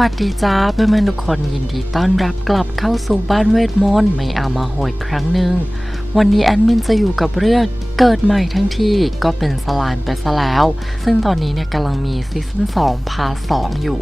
วัสดีจ้าเพื่อนๆทุกคนยินดีต้อนรับกลับเข้าสู่บ้านเวทมนต์ไม่เอามาโหยครั้งหนึ่งวันนี้แอดมินจะอยู่กับเรื่องเกิดใหม่ทั้งที่ก็เป็นสไลม์ไปซะแล้ว ซึ่งตอนนี้เนี่ยกำลังมีซีซั่น2พาร์ท2อยู่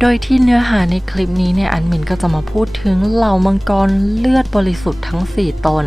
โดยที่เนื้อหาในคลิปนี้เนี่ยแอดมินก็จะมาพูดถึงเหล่ามังกรเลือดบริสุทธิ์ทั้ง 4 ตน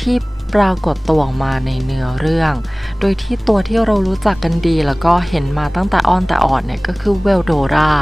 ที่ปรากฏตัวออกมาในเนื้อเรื่อง โดยที่ตัวที่เรารู้จักกันดีแล้วก็เห็นมาตั้งแต่อ้อนแต่อ่อนเนี่ยก็คือเวลโดรา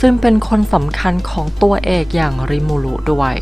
ซึ่งเป็นคนสำคัญของตัวเอกอย่างริมูรุด้วย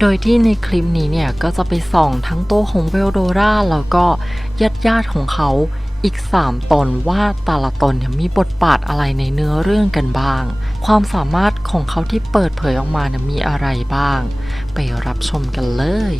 โดยที่ในคลิปนี้เนี่ยก็จะไปส่องทั้งตัวของเวลโดราแล้วก็ญาติญาติๆของเขาอีก 3 ตนว่าแต่ละตนเนี่ยมีบทบาทอะไรในเนื้อเรื่องกันบ้าง ความสามารถของเขาที่เปิดเผยออกมาเนี่ยมีอะไรบ้าง ไปรับชมกันเลย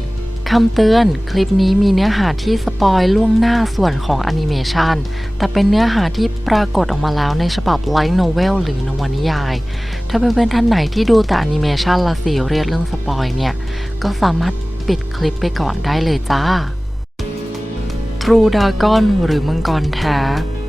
คำเตือน คลิปนี้มีเนื้อหาที่สปอยล่วงหน้าส่วนของแอนิเมชันแต่เป็นเนื้อหาที่ปรากฏออกมาแล้วในฉบับไลท์โนเวลหรือนวนิยาย ถ้าเพื่อนๆท่านไหนที่ดูแต่แอนิเมชันละสีเรียดเรื่องสปอยเนี่ย ก็สามารถปิดคลิปไปก่อนได้เลยจ้าทรูดากอนหรือมังกรแท้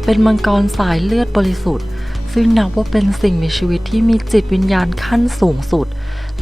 เป็นมังกรสายเลือดบริสุทธิ์ ซึ่งนับว่าเป็นสิ่งมีชีวิตที่มีจิตวิญญาณขั้นสูงสุด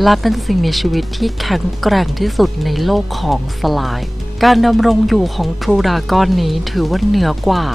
และเป็นสิ่งมีชีวิตที่แข็งแกร่งที่สุดในโลกของสลาย การดำรงอยู่ของทรูดากอนนี้ถือว่าเหนือกว่า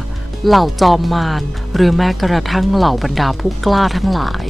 เหล่าจอมมารหรือแม้กระทั่งเหล่าบรรดาผู้กล้าทั้งหลาย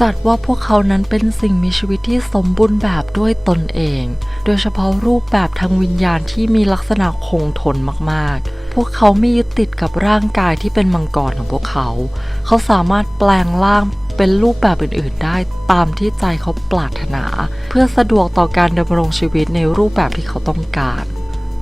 จัดว่าพวกเขานั้นเป็นสิ่งมีชีวิตที่สมบูรณ์แบบด้วยตนเอง โดยเฉพาะรูปแบบทางวิญญาณที่มีลักษณะคงทนมากๆ พวกเขาไม่ยึดติดกับร่างกายที่เป็นมังกรของพวกเขา เขาสามารถแปลงร่างเป็นรูปแบบอื่นๆ ได้ตามที่ใจเขาปรารถนา เพื่อสะดวกต่อการดำรงชีวิตในรูปแบบที่เขาต้องการ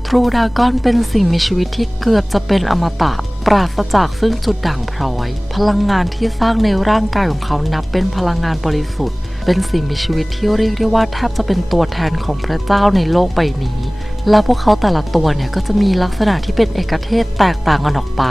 ทรูดากอนเป็นสิ่งมีชีวิตที่เกือบจะเป็นอมตะ ปราศจากซึ่งจุดด่างพร้อย พลังงานที่สร้างในร่างกายของเขานับเป็นพลังงานบริสุทธิ์ เป็นสิ่งมีชีวิตที่เรียกได้ว่าแทบจะเป็นตัวแทนของพระเจ้าในโลกใบนี้ และพวกเขาแต่ละตัวเนี่ยก็จะมีลักษณะที่เป็นเอกเทศแตกต่างกันออกไป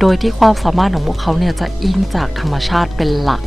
โดยที่ความสามารถของพวกเขาเนี่ยจะอิงจากธรรมชาติเป็นหลัก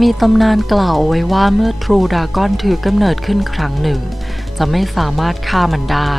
มีตำนานกล่าวเอาไว้ว่าเมื่อทรูดากอนถือกำเนิดขึ้นครั้งหนึ่ง จะไม่สามารถฆ่ามันได้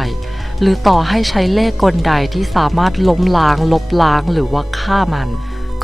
หรือต่อให้ใช้เลขกลใดที่สามารถล้มล้าง ลบล้างหรือว่าฆ่ามัน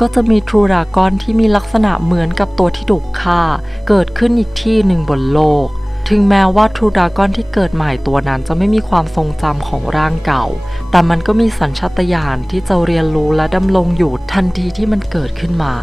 ก็จะมีทรูดากอนที่มีลักษณะเหมือนกับตัวที่ถูกฆ่า เกิดขึ้นอีกที่หนึ่งบนโลก ถึงแม้ว่าทรูดากอนที่เกิดใหม่ตัวนั้นจะไม่มีความทรงจำของร่างเก่า แต่มันก็มีสัญชาตญาณที่จะเรียนรู้และดำรงอยู่ทันทีที่มันเกิดขึ้นมา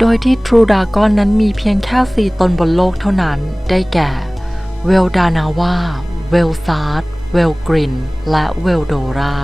โดยที่ทรูดากอนนั้นมีเพียงแค่สี่ตนบนโลกเท่านั้น ได้แก่ เวลดานาวาเวลซาร์ เวลกริน และเวลโดรา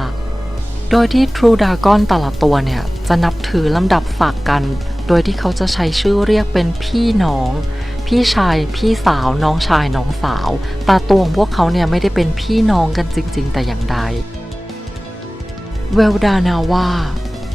โดยที่ทรูดากอนแต่ละตัวเนี่ย จะนับถือลำดับศักกัน โดยที่เขาจะใช้ชื่อเรียกเป็นพี่น้อง พี่ชาย พี่สาว น้องชาย น้องสาว แต่ตัวของพวกเขาเนี่ยไม่ได้เป็นพี่น้องกันจริง ๆ แต่อย่างใด เวลดานาวา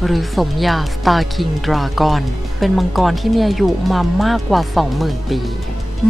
หรือสมญาสตาร์คิงดรากอนเป็นมังกรที่มีอายุมามากกว่า 20,000 ปี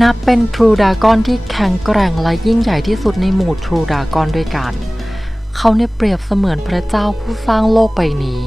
นับเป็นทรูดากอนที่แข็งแกร่งและยิ่งใหญ่ที่สุดในหมู่ทรูดากอนด้วยกัน เขาเนี่ยเปรียบเสมือนพระเจ้าผู้สร้างโลกใบนี้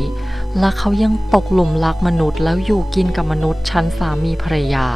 และเขายังตกหลุมรักมนุษย์แล้วอยู่กินกับมนุษย์ชั้นสามีภรรยา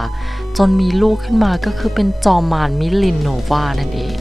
จนมีลูกขึ้นมาก็คือเป็นจอมมารมิลินโนวานั่นเอง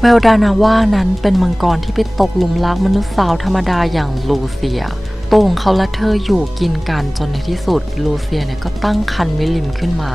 เวลดานาว่านั้นเป็นมังกรที่ไปตกหลุมรักมนุษย์สาวธรรมดาอย่างลูเซียตัวของเขาและเธออยู่กินกันจนในที่สุดลูเซียเนี่ยก็ตั้งคันมิลิมขึ้นมา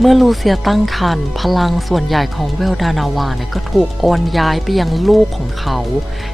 เมื่อลูเซียตั้งคันพลังส่วนใหญ่ของเวลดานาวาเนี่ยก็ถูกโอนย้ายไปยังลูกของเขา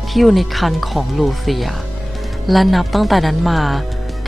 ที่อยู่ในคันของลูเซีย และนับตั้งแต่นั้นมา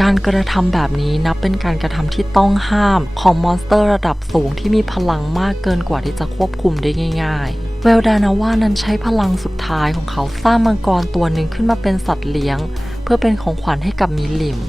การกระทำแบบนี้นับเป็นการกระทำที่ต้องห้ามของมอนสเตอร์ระดับสูงที่มีพลังมากเกินกว่าที่จะควบคุมได้ง่าย ๆ เวลดานาว่านั้นใช้พลังสุดท้ายของเขาสร้างมังกรตัวหนึ่งขึ้นมาเป็นสัตว์เลี้ยง เพื่อเป็นของขวัญให้กับมิลิม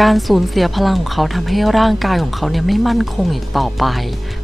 การสูญเสียพลังของเขาทำให้ร่างกายของเขาเนี่ยไม่มั่นคงอีกต่อไป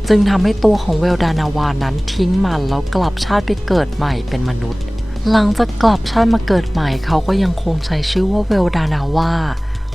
จึงทำให้ตัวของเวลดานาวานั้นทิ้งมันแล้วกลับชาติไปเกิดใหม่เป็นมนุษย์ หลังจากกลับชาติมาเกิดใหม่ เขาก็ยังคงใช้ชื่อว่าเวลดานาวา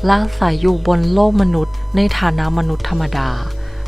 และอาศัยอยู่บนโลกมนุษย์ ในฐานะมนุษย์ธรรมดา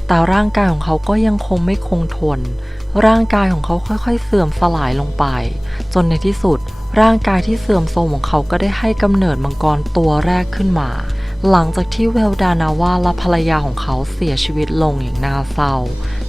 แต่ร่างกายของเขาก็ยังคงไม่คงทน ร่างกายของเขาค่อยๆ เสื่อมสลายลงไป จนในที่สุด ร่างกายที่เสื่อมโทรมของเขาก็ได้ให้กำเนิดมังกรตัวแรกขึ้นมา หลังจากที่เวลดานาวาและภรรยาของเขาเสียชีวิตลงอย่างน่าเศร้า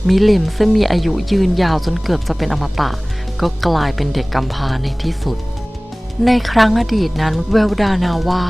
มิลิมซึ่งมีอายุยืนยาวจนเกือบจะเป็นอมตะ ก็กลายเป็นเด็กกำพร้าในที่สุด ในครั้งอดีตนั้นเวลดานาว่า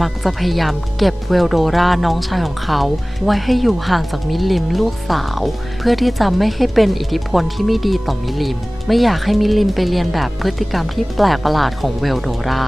มักจะพยายามเก็บเวลโดราน้องชายของเขา ไว้ให้อยู่ห่างจากมิลิมลูกสาว เพื่อที่จะไม่ให้เป็นอิทธิพลที่ไม่ดีต่อมิลิม ไม่อยากให้มิลิมไปเรียนแบบพฤติกรรมที่แปลกประหลาดของเวลโดรา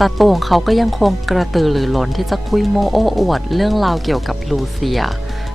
ต่ตัวของเขาก็ยังคงกระตือรือร้นที่จะคุยโมโอ้อวด เรื่องราวเกี่ยวกับลูเซีย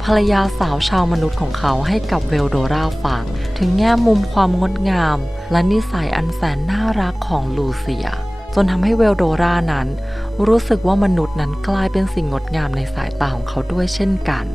ภรรยาสาวชาวมนุษย์ของเขาให้กับเวลโดราฟัง ถึงแง่มุมความงดงาม และนิสัยอันแสนน่ารักของลูเซีย จนทำให้เวลโดรานั้น รู้สึกว่ามนุษย์นั้นกลายเป็นสิ่งงดงามในสายตาของเขาด้วยเช่นกัน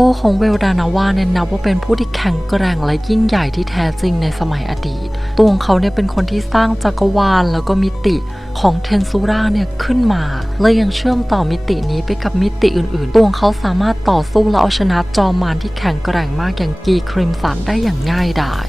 ตัวของเวลดานาวาเนี่ยนับว่าเป็นผู้ที่แข็งแกร่งและยิ่งใหญ่ที่แท้จริงในสมัยอดีต ตัวของเขาเนี่ยเป็นคนที่สร้างจักรวาลแล้วก็มิติของเทนซูราเนี่ยขึ้นมา และยังเชื่อมต่อมิตินี้ไปกับมิติอื่นๆ ตัวของเขาสามารถต่อสู้และเอาชนะจอมมารที่แข็งแกร่งมากอย่างกีคริมสันได้อย่างง่ายดาย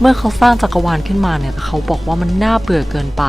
เมื่อเขาสร้างจักรวาลขึ้นมาเนี่ยเขาบอกว่ามันน่าเบื่อเกินไป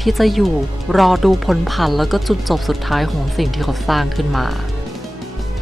ที่จะอยู่รอดูผลผันแล้วก็จุดจบสุดท้ายของสิ่งที่เขาสร้างขึ้นมา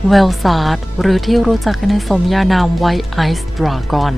เวลซาร์ดหรือที่รู้จักกันในสมญานามไวไอซ์ดราก้อน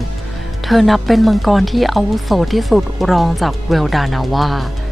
เธอนับเป็นมังกรที่อาวุโสที่สุดรองจากเวลดานาวา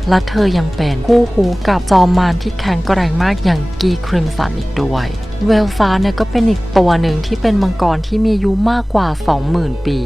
และเธอยังเป็นคู่หูกับจอมมารที่แข็งแกร่งมากอย่างกีคริมสันอีกด้วย เวลซาร์ดเนี่ยก็เป็นอีกตัวหนึ่งที่เป็นมังกรที่มีอายุมากกว่า 20,000 ปี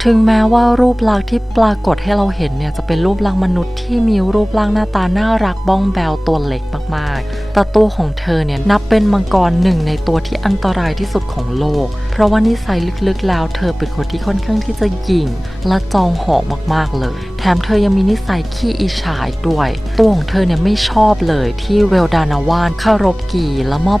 ถึงแม้ว่ารูปลักษณ์ที่ปรากฏให้เราเห็นเนี่ยจะเป็นรูปร่างมนุษย์ที่มีรูปร่างหน้าตาน่ารักบ้องแบวตัวเล็กมากๆ แต่ตัวของเธอเนี่ยนับเป็นมังกรหนึ่งในตัวที่อันตรายที่สุดของโลก เพราะว่านิสัยลึกๆแล้ว เธอเป็นคนที่ค่อนข้างที่จะหยิ่งและจองหองมากๆเลย แถมเธอยังมีนิสัยขี้อิจฉาอีกด้วย ตัวของเธอเนี่ยไม่ชอบเลยที่เวลดานาวานคารบกีและมอบ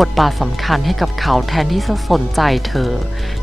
บทบาทสำคัญให้กับเขาแทนที่จะสนใจเธอ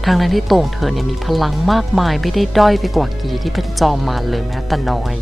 ทั้งนั้นที่ตัวของเธอเนี่ยมีพลังมากมายไม่ได้ด้อยไปกว่ากีที่เป็นจอมมารเลยแม้แต่น้อย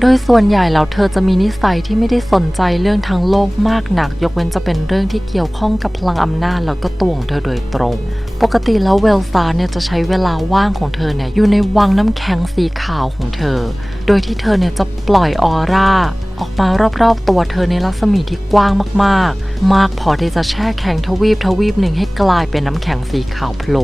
โดยส่วนใหญ่แล้วเธอจะมีนิสัยที่ไม่ได้สนใจเรื่องทางโลกมากหนัก ยกเว้นจะเป็นเรื่องที่เกี่ยวข้องกับพลังอำนาจแล้วก็ตัวของเธอโดยตรง ปกติแล้วเวลซาเนี่ยจะใช้เวลาว่างของเธอเนี่ยอยู่ในวังน้ำแข็งสีขาวของเธอ โดยที่เธอเนี่ยจะปล่อยออร่าออกมารอบๆตัวเธอในรัศมีที่กว้างมาก ๆ มากพอที่จะแช่แข็งทวีปทวีปหนึ่งให้กลายเป็นน้ำแข็งสีขาวโพล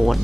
น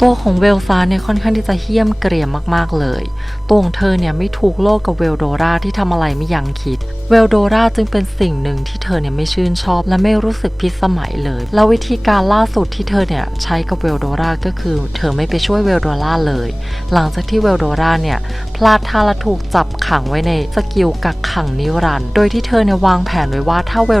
ตัวของเวลซาเนี่ยค่อนข้างที่จะเหี้ยมเกรียมมากๆเลย ตัวของเธอเนี่ยไม่ถูกโลกกับเวลโดราที่ทำอะไรไม่ยั้งคิด เวลโดราจึงเป็นสิ่งหนึ่งที่เธอเนี่ยไม่ชื่นชอบ และไม่รู้สึกพิสมัยเลย แล้ววิธีการล่าสุดที่เธอเนี่ยใช้กับเวลโดราก็คือ เธอไม่ไปช่วยเวลโดราเลย หลังจากที่เวลโดราเนี่ยพลาดท่าและถูกจับขังไว้ในสกิลกักขังนิรันด์โดยที่เธอเนี่ยวางแผนไว้ว่าถ้าเวล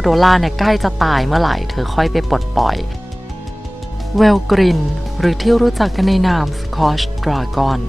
โดราเนี่ยใกล้จะตายเมื่อไหร่เธอค่อยไปปลดปล่อย เวลกริน หรือที่รู้จักกันในนามสกอชดราก้อน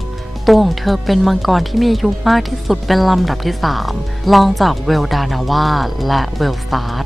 ตัวของเธอเป็นมังกรที่มีอายุมากที่สุดเป็นลำดับที่ 3 รองจากเวลดานาวาและเวลซาร์ด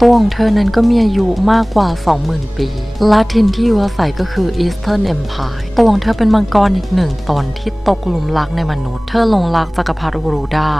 ตัวของเธอนั้นก็มีอายุมากกว่า 20,000 ปีและทินที่อยู่อาศัยก็คือ Eastern Empire ตัวของเธอเป็นมังกรอีกหนึ่งตนที่ตกหลุมรักในมนุษย์ เธอหลงรักจักรพรรดิอูรูดา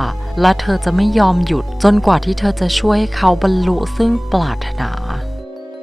และเธอจะไม่ยอมหยุดจนกว่าที่เธอจะช่วยให้เขาบรรลุซึ่งปรารถนา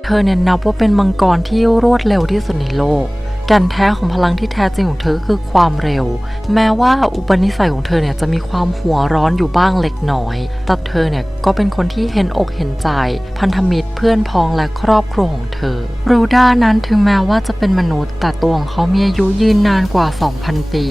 เธอเนี่ยนับว่าเป็นมังกรที่รวดเร็วที่สุดในโลกแก่นแท้ของพลังที่แท้จริงของเธอคือความเร็ว แม้ว่าอุปนิสัยของเธอเนี่ยจะมีความหัวร้อนอยู่บ้างเล็กน้อย แต่เธอเนี่ยก็เป็นคนที่เห็นอกเห็นใจ พันธมิตรเพื่อนพ้องและครอบครัวของเธอ รูด้านั้นถึงแม้ว่าจะเป็นมนุษย์ แต่ตัวของเขามีอายุยืนนานกว่า 2,000 ปี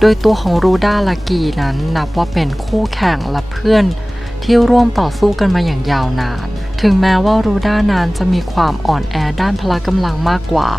โดยตัวของรูด้าและกีนั้นนับว่าเป็นคู่แข่งและเพื่อน ที่ร่วมต่อสู้กันมาอย่างยาวนาน ถึงแม้ว่ารูด้านั้นจะมีความอ่อนแอด้านพละกำลังมากกว่า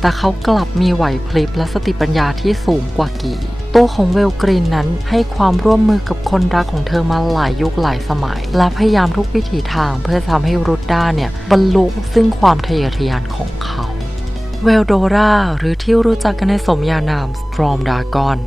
แต่เขากลับมีไหวพริบและสติปัญญาที่สูงกว่ากีตัวของเวลกรีนนั้นให้ความร่วมมือกับคนรักของเธอมาหลายยุคหลายสมัย และพยายามทุกวิถีทางเพื่อทำให้รูด้าเนี่ยบรรลุซึ่งความทะเยอทะยานของเขาเวลโดราหรือที่รู้จักกันในสมญานามสตรอมดากอน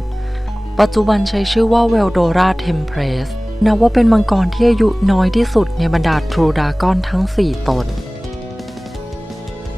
ปัจจุบันใช้ชื่อว่าเวลโดราเทมเพรส นับว่าเป็นมังกรที่อายุน้อยที่สุดในบรรดาทรูดากอนทั้ง 4 ตน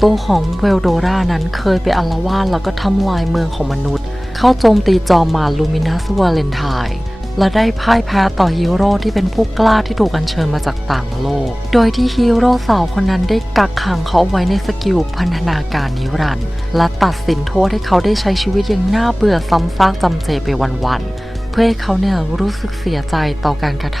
ตัวของเวลโดรานั้นเคยไปอาละวาดแล้วก็ทำลายเมืองของมนุษย์ เข้าโจมตีจอมมาลูมินัสวาเลนไทน์และได้พ่ายแพ้ต่อฮีโร่ที่เป็นผู้กล้าที่ถูกอัญเชิญมาจากต่างโลก โดยที่ฮีโร่สาวคนนั้นได้กักขังเขาไว้ในสกิลพันธนาการนิรันดร์และตัดสินโทษให้เขาได้ใช้ชีวิตอย่างน่าเบื่อซ้ำซากจำเจไปวันๆ พื่อให้เขาเนี่ยรู้สึกเสียใจต่อการกระท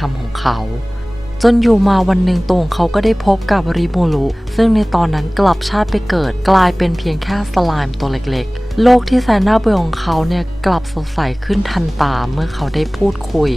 ำของเขา จนอยู่มาวันหนึ่งตัวของเขาก็ได้พบกับริมูรุซึ่งในตอนนั้นกลับชาติไปเกิดกลายเป็นเพียงแค่สไลม์ตัวเล็กๆ โลกที่แสนน่าเบื่อของเขาเนี่ยกลับสดใสขึ้นทันตาเมื่อเขาได้พูดคุย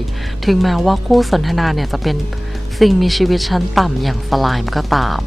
ถึงแม้ว่าคู่สนทนาเนี่ยจะเป็นสิ่งมีชีวิตชั้นต่ำอย่างสไลม์ก็ตาม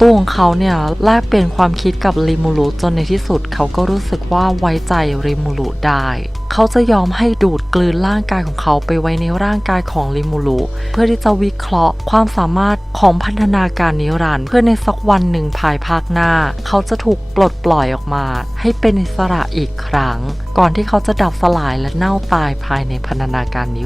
ตัวของเขาเนี่ยแลกเปลี่ยนความคิดกับริมูรุจนในที่สุดเขาก็รู้สึกว่าไว้ใจริมูรุได้ เขาจะยอมให้ดูดกลืนร่างกายของเขาไปไว้ในร่างกายของริมูรุเพื่อที่จะวิเคราะห์ความสามารถของพันธนาการนิรันด์เพื่อในสักวันหนึ่งภายภาคหน้า เขาจะถูกปลดปล่อยออกมา ให้เป็นอิสระอีกครั้ง ก่อนที่เขาจะดับสลายและเน่าตายภายในพันธนาการนิ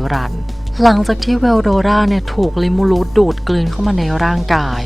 รันด์หลังจากที่เวลโดราเนี่ยถูกลิมูรุดูดกลืนเข้ามาในร่างกาย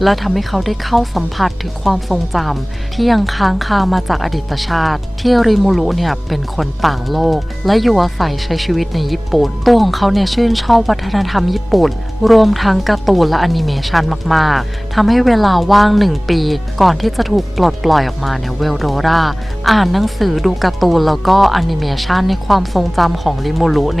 และทำให้เขาได้เข้าสัมผัสถึงความทรงจำที่ยังค้างคามาจากอดีตชาติ ที่ริมูรุเนี่ยเป็นคนต่างโลก และอยู่อาศัยใช้ชีวิตในญี่ปุ่น ตัวของเขาเนี่ยชื่นชอบวัฒนธรรมญี่ปุ่น รวมทั้งการ์ตูนและแอนิเมชันมากๆทำให้เวลาว่างหนึ่งปี ก่อนที่จะถูกปลดปล่อยออกมาเนี่ยเวลโดราอ่านหนังสือดูการ์ตูนแล้วก็แอนิเมชันในความทรงจำของริมูรุเ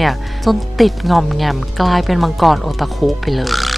นี่ยจนติดงอมแงมกลายเป็นมังกรโอตาคุไปเลย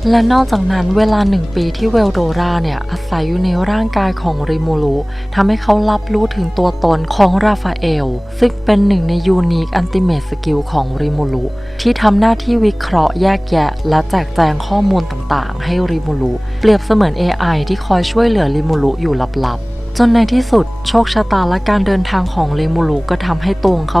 และนอกจากนั้นเวลาหนึ่งปีที่เวลโดราเนี่ยอาศัยอยู่ในร่างกายของริมูรุทำให้เขารับรู้ถึงตัวตนของราฟาเอล ซึ่งเป็นหนึ่งในยูนิคอันติเมตสกิลของริมูรุที่ทำหน้าที่วิเคราะห์แยกแยะ และแจกแจงข้อมูลต่างๆ ให้ริมูรุเปรียบเสมือน AI ที่คอยช่วยเหลือริมูรุอยู่ลับๆ จนในที่สุดโชคชะตาและการเดินทางของเรมูรุก็ทำให้ตวงเขา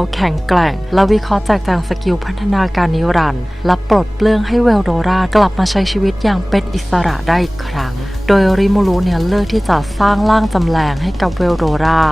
แข็งแกร่ง และวิเคราะห์แจกแจงสกิลพัฒนาการนิรันดร์และปลดเปลื้องให้เวลโดรากลับมาใช้ชีวิตอย่างเป็นอิสระได้อีกครั้ง โดยริมูรุเนี่ยเลือกที่จะสร้างร่างจำแรงให้กับเวลโดรา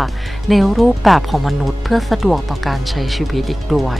ในรูปแบบของมนุษย์เพื่อสะดวกต่อการใช้ชีวิตอีกด้วย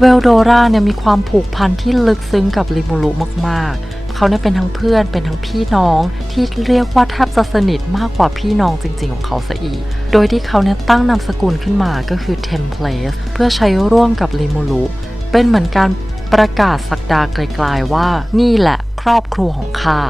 เวลโดราเนี่ยมีความผูกพันที่ลึกซึ้งกับริมูรุมากๆ เขาเนี่ยเป็นทั้งเพื่อนเป็นทั้งพี่น้องที่เรียกว่าแทบจะสนิทมากกว่าพี่น้องจริง ๆ ของเขาซะอีก โดยที่เขาเนี่ยตั้งนามสกุลขึ้นมาก็คือ Templace เพื่อใช้ร่วมกับลิมูรุเป็นเหมือนการประกาศสักดาไกลๆว่านี่แหละครอบครัวของข้า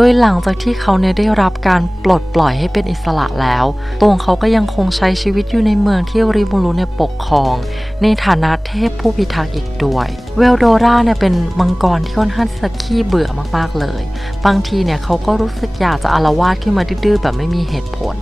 โดยหลังจากที่เขาเนี่ยได้รับการปลดปล่อยให้เป็นอิสระแล้วตัวงเขาก็ยังคงใช้ชีวิตอยู่ในเมืองที่ริมูรุเนี่ยปกครอง ในฐานะเทพผู้พิทักษ์อีกด้วย เวลโดราเนี่ยเป็นมังกรที่ค่อนข้างจะขี้เบื่อมากๆเลย บางทีเนี่ยเขาก็รู้สึกอยากจะอารวาสขึ้นมาดื้อๆแบบไม่มีเหตุผล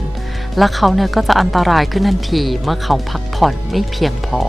และเขาเนี่ยก็จะอันตรายขึ้นทันทีเมื่อเขาพักผ่อนไม่เพียงพอ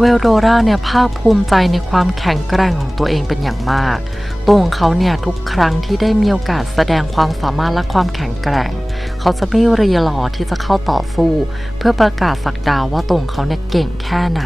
เวลโดราเนี่ยภาคภูมิใจในความแข็งแกร่งของตัวเองเป็นอย่างมาก ตัวของเขาเนี่ยทุกครั้งที่ได้มีโอกาสแสดงความสามารถและความแข็งแกร่ง เขาจะไม่รีรอที่จะเข้าต่อสู้ เพื่อประกาศสักดาว่าตัวของเขาเนี่ยเก่งแค่ไหน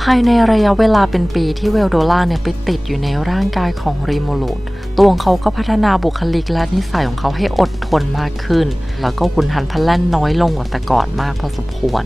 ภายในระยะเวลาเป็นปีที่เวลโดล่าเนี่ยไปติดอยู่ในร่างกายของรีโมลูดตัวของเขาก็พัฒนาบุคลิกและนิสัยของเขาให้อดทนมากขึ้น แล้วก็หุนหันพลันแล่นน้อยลงกว่าแต่ก่อนมากพอสมควร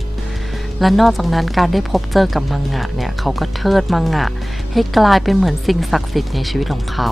และนอกจากนั้นการได้พบเจอกับมังงะเนี่ยเขาก็เทิดมังงะ ให้กลายเป็นเหมือนสิ่งศักดิ์สิทธิ์ในชีวิตของเขา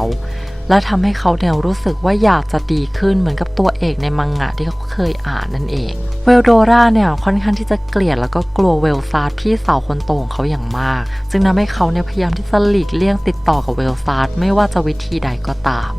และทำให้เขาเนี่ยรู้สึกว่าอยากจะดีขึ้นเหมือนกับตัวเอกในมังงะที่เขาเคยอ่านนั่นเอง เวลโดราเนี่ยค่อนข้างที่จะเกลียดแล้วก็กลัวเวลซาร์พี่สาวคนโตของเขาอย่างมาก จึงทำให้เขาเนี่ยพยายามที่จะหลีกเลี่ยงติดต่อกับเวลซาร์ไม่ว่าจะวิธีใดก็ตาม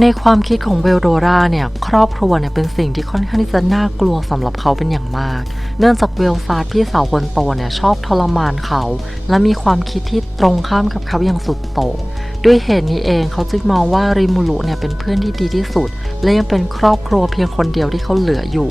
ในความคิดของเวลโดราเนี่ยครอบครัวเนี่ยเป็นสิ่งที่ค่อนข้างที่จะน่ากลัวสำหรับเขาเป็นอย่างมาก เนื่องจากเวลซาร์พี่สาวคนโตเนี่ยชอบทรมานเขา และมีความคิดที่ตรงข้ามกับเขาอย่างสุดโต่งด้วยเหตุนี้เองเขาจึงมองว่าริมูรุเนี่ยเป็นเพื่อนที่ดีที่สุด และยังเป็นครอบครัวเพียงคนเดียวที่เขาเหลืออยู่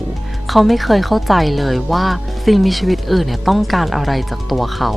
เขาไม่เคยเข้าใจเลยว่าสิ่งมีชีวิตอื่นเนี่ยต้องการอะไรจากตัวเขา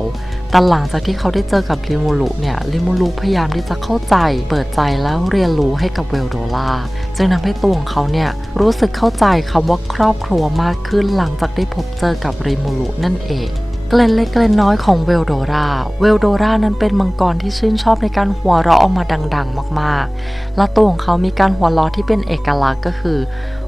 แต่หลังจากที่เขาได้เจอกับริมูรุเนี่ยริมูรุพยายามที่จะเข้าใจ เปิดใจแล้วเรียนรู้ให้กับเวลโดล่าจึงทำให้ตัวของเขาเนี่ยรู้สึกเข้าใจคำว่าครอบครัวมากขึ้นหลังจากได้พบเจอกับริมูรุนั่นเอง เกลนเล็กเกลนน้อยของเวลโดรา เวลโดรานั้นเป็นมังกรที่ชื่นชอบในการหัวเราะออกมาดัง ๆ มากๆ และตัวของเขามีการหัวเราะที่เป็นเอกลักษณ์ก็คือ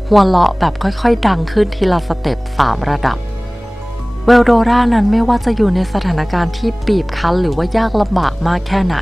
หัวเราะแบบค่อยๆ ดังขึ้นทีละสเต็ป3ระดับ เวลโดรานั้นไม่ว่าจะอยู่ในสถานการณ์ที่บีบคั้นหรือว่ายากลำบากมากแค่ไหน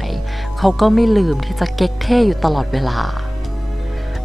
เขาก็ไม่ลืมที่จะเก๊กเท่อยู่ตลอดเวลา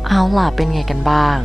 เอาล่ะเป็นไงกันบ้าง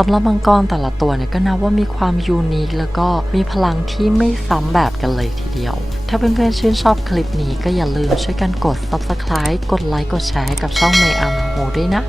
สำหรับมังกรแต่ละตัวเนี่ยก็นับว่ามีความยูนิคแล้วก็มีพลังที่ไม่ซ้ำแบบกันเลยทีเดียว ถ้าเพื่อนๆชื่นชอบคลิปนี้ก็อย่าลืมช่วยกันกด subscribe กดไลค์กดแชร์ให้กับช่องเมย์อาร์โฮด้วยนะ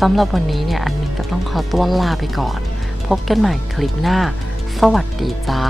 สำหรับวันนี้เนี่ยอันมินก็ต้องขอตัวลาไปก่อน พบกันใหม่คลิปหน้า สวัสดีจ้า